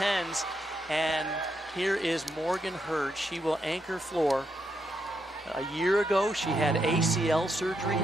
10s. And here is Morgan Hurd. She will anchor floor. A year ago, she had ACL surgery.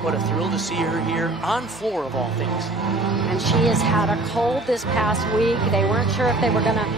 What a thrill to see her here on floor of all things. And she has had a cold this past week. They weren't sure if they were going to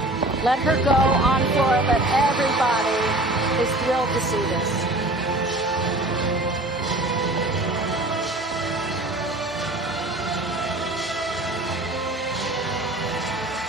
let her go on floor, but everybody is thrilled to see this.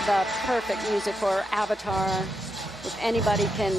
The perfect music for Avatar. If anybody can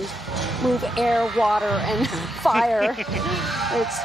move air, water, and fire, it's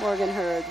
Morgan Hurd.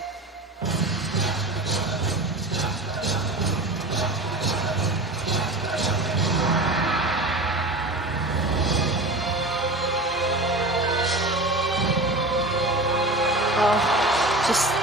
Oh, just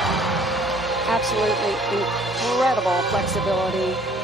absolutely incredible flexibility.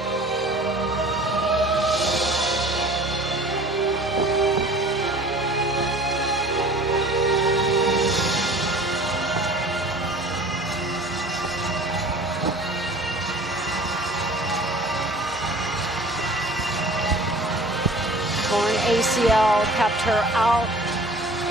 Torn ACL kept her out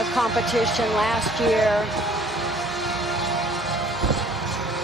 of competition last year.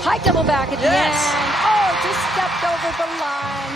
High double back at the yes. end. Oh, just stepped over the line.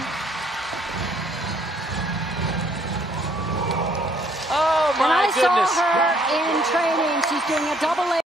Oh, my goodness. and I goodness. saw her in training. She's doing a double A.